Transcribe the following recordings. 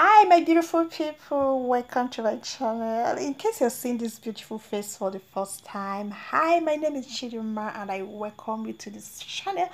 Hi, my beautiful people. Welcome to my channel. In case you're seeing this beautiful face for the first time, hi, my name is Chidima and I welcome you to this channel.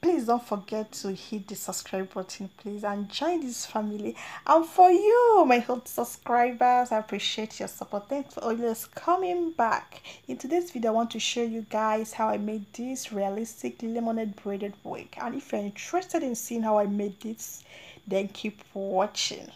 Please don't forget to hit the subscribe button, please, and join this family. And for you, my old subscribers, I appreciate your support. Thanks for always coming back. In today's video, I want to show you guys how I made this realistic lemonade braided wig. And if you're interested in seeing how I made this, then keep watching.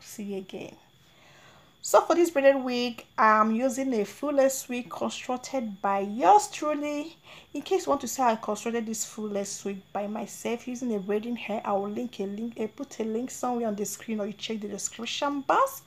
See you again. So for this braided wig i'm using a full lace wig constructed by yours truly. In case you want to see how i constructed this full lace wig by myself using a braiding hair i will link a link I put a link somewhere on the screen or you check the description box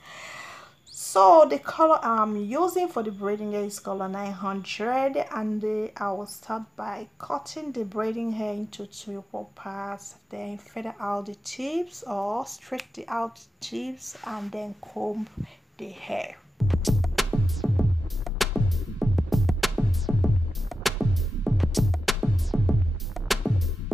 so the color i'm using for the braiding hair is color 900 and i will start by cutting the braiding hair into two equal parts then feather out the tips or straight out the tips and then comb the hair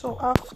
so after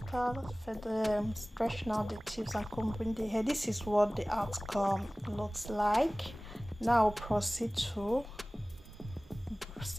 for the um, stretching out the tips and combing the hair. This is what the outcome looks like. Now proceed to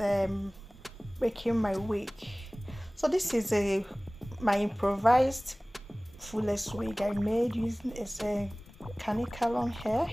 um, making my wig. So this is a my improvised full lace wig I made using a Kanekalon hair.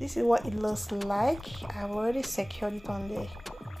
This is what it looks like. I've already secured it on the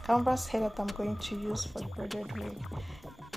canvas hair that I'm going to use for the braided wig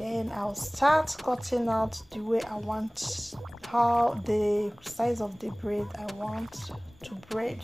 then I'll start cutting out the way I want how the size of the braid I want to braid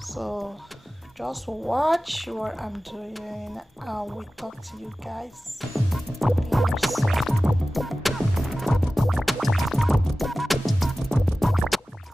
so just watch what I'm doing. I will talk to you guys.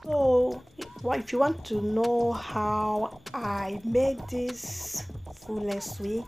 So if you want to know how I made this full lace wig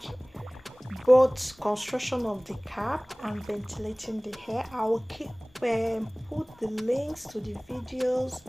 both construction of the cap and ventilating the hair. I will keep um, put the links to the videos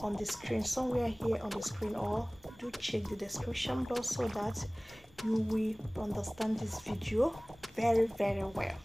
on the screen somewhere here on the screen or do check the description box so that you will understand this video very very well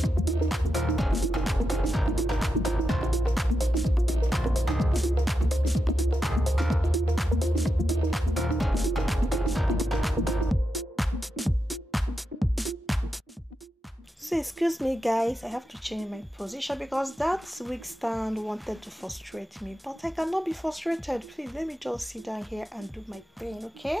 excuse me guys i have to change my position because that wig stand wanted to frustrate me but i cannot be frustrated. Please let me just sit down here and do my thing okay?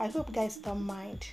I hope guys don't mind.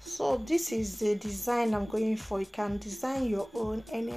So this is the design i'm going for. You can design your own any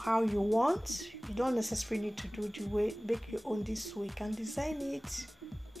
how you want. You don't necessarily need to do the way make your own this way. You can design it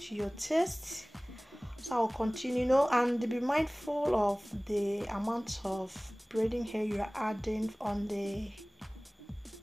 to your taste. So i'll continue you know and be mindful of the amount of braiding hair you are adding on the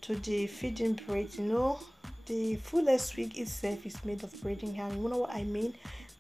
to the feed-in braid you know. The full lace wig itself is made of braiding hair you know what i mean?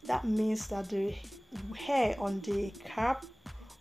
That means that the hair on the cap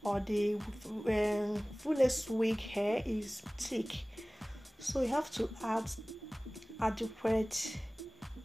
or the um, full lace wig hair is thick. So you have to add adequate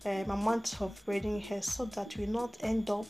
um, amount of braiding hair so that you not end up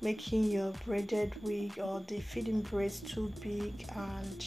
making your braided wig or the feed-in braids too big and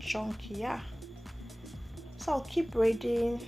chunky yeah. So I'll keep braiding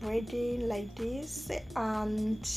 braiding like this and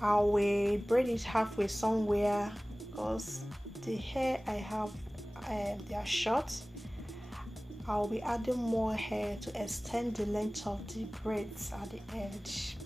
I will braid it halfway somewhere because the hair I have um, they are short. I'll be adding more hair to extend the length of the braids at the edge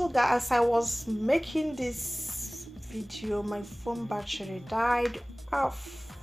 so that as I was making this video my phone battery died off.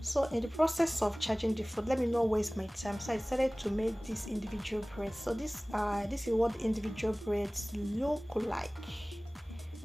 So in the process of charging the phone let me not waste my time. So I decided to make this individual braids so this uh this is what individual braids look like.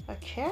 Okay.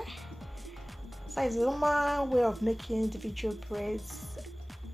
So it's a normal way of making individual braids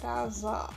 that's all.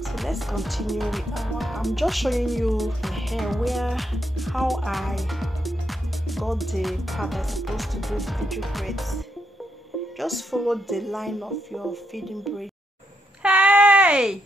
So let's continue with i'm just showing you where how i got the part i'm supposed to do the video just follow the line of your feed-in braid hey!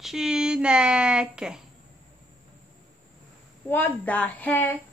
Chineke. What the heck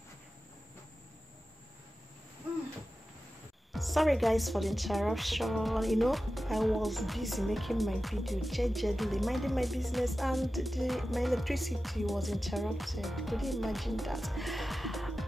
sorry guys for the interruption. You know i was busy making my video gently minding my business and the, my electricity was interrupted. Could you imagine that?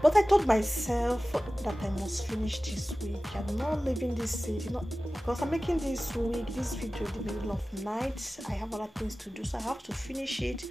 But i told myself that i must finish this week. I'm not leaving this city know because i'm making this week this video in the middle of night. I have other things to do so i have to finish it.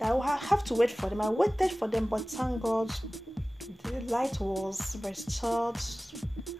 I have to wait for them. I waited for them but thank god the light was restored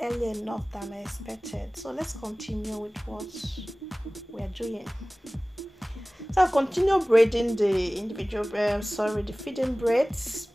early enough than I expected. So let's continue with what we are doing. So I'll continue braiding the individual, um, sorry, the feed-in braids,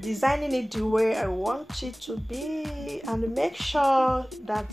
designing it the way I want it to be, and make sure that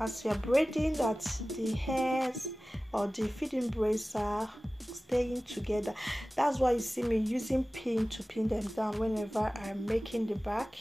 as are braiding, that the hairs or the feed-in braids are staying together that's why you see me using pin to pin them down whenever i'm making the back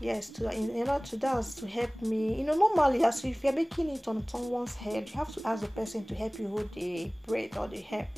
yes to in order to that to help me you know normally as if you're making it on someone's head you have to ask the person to help you hold the braid or the hair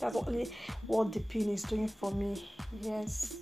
that's only what the pin is doing for me. Yes.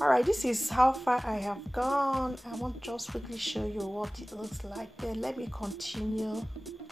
All right this is how far i have gone. I want just quickly show you what it looks like. Then let me continue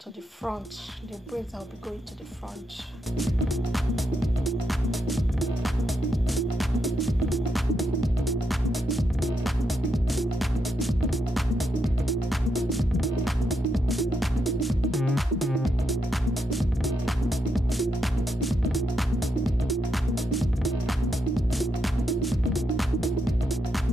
to the front. The braids i'll be going to the front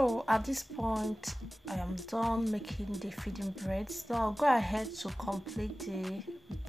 so at this point i am done making the feed-in braids so i'll go ahead to complete the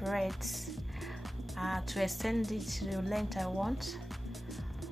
braids uh, to extend it to the length i want.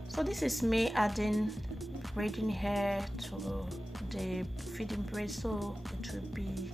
So this is me adding braiding hair to the feed-in braid so it will be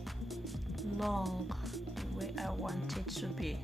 long the way i want it to be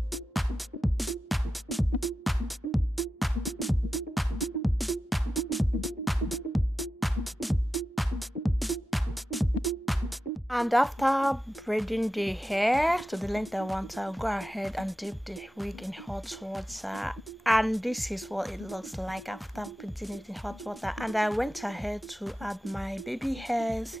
and after braiding the hair to the length I want I'll go ahead and dip the wig in hot water. And this is what it looks like after putting it in hot water. And I went ahead to add my baby hairs.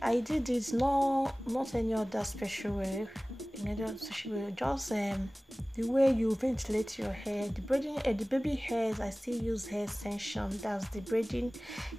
I did it not not any other special way just um, the way you ventilate your hair the braiding uh, the baby hairs I still use hair extension. That's the braiding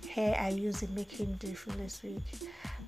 hair I use in making the full lace wig.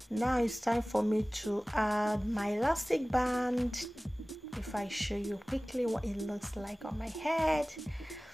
Now it's time for me to add my elastic band. If I show you quickly what it looks like on my head.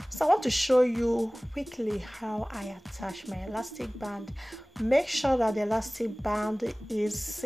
So I want to show you quickly how I attach my elastic band. Make sure that the elastic band is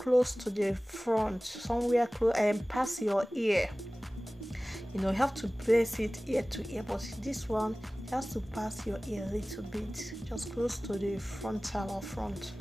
close to the front somewhere close and past your ear. You know you have to place it ear to ear but this one has to pass your ear a little bit just close to the frontal or front.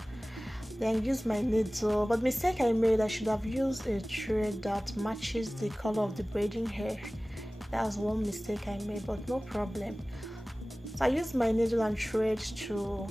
Then use my needle but mistake I made I should have used a thread that matches the color of the braiding hair. That's one mistake I made but no problem. So I use my needle and thread to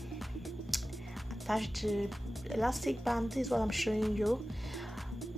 attach the elastic band this is what I'm showing you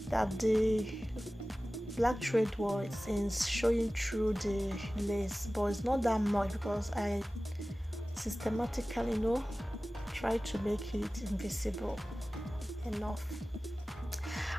that the black thread was is showing through the lace but it's not that much because I systematically you know try to make it invisible enough.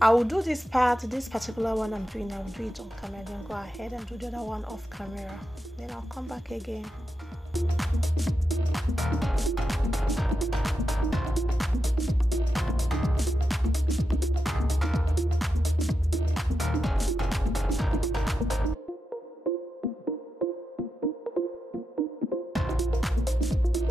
I will do this part this particular one I'm doing I will do it on camera then go ahead and do the other one off camera. Then I'll come back again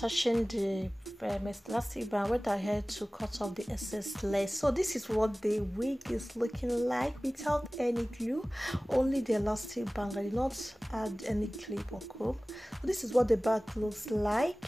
attaching the um, elastic band went ahead to cut off the excess lace so this is what the wig is looking like without any glue only the elastic band i did not add any clip or comb. So this is what the back looks like.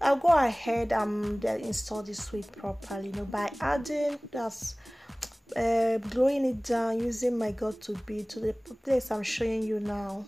I'll go ahead and install this wig properly you know by adding that's uh, gluing it down using my god to be to the place i'm showing you now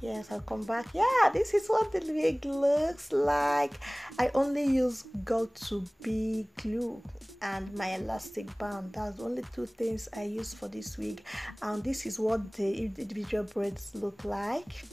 yes i'll come back. Yeah this is what the wig looks like. I only use got to be glue and my elastic band. That's only two things i use for this wig and this is what the individual braids look like.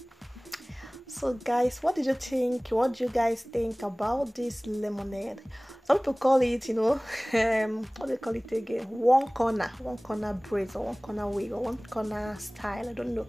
So guys what did you think? What do you guys think about this lemonade? Some people call it you know um what do they call it again? One corner. One corner braids or one corner wig or one corner style. I don't know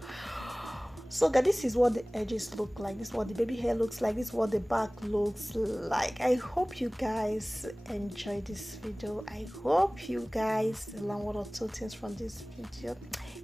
so guys this is what the edges look like this is what the baby hair looks like this is what the back looks like. I hope you guys enjoy this video. I hope you guys learn one or two things from this video.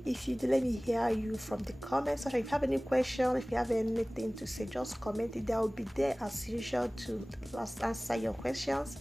If you did let me hear you from the comments. Section if you have any question if you have anything to say just comment it. I will be there as usual to last answer your questions.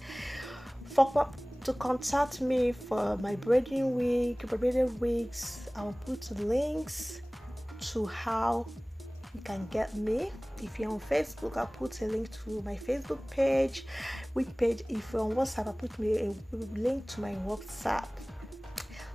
For to contact me for my braiding wig braided wigs i will put links to how you can get me. If you're on facebook i'll put a link to my facebook page which page? If you're on whatsapp i'll put me a link to my whatsapp.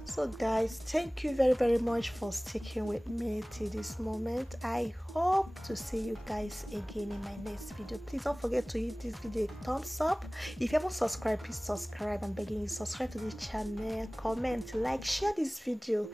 So guys thank you very very much for sticking with me till this moment. I hope to see you guys again in my next video. Please don't forget to hit this video a thumbs up. If you haven't subscribed please subscribe. I'm begging you subscribe to this channel comment like share this video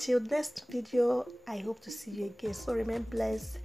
till next video i hope to see you again. So remain blessed.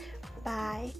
Bye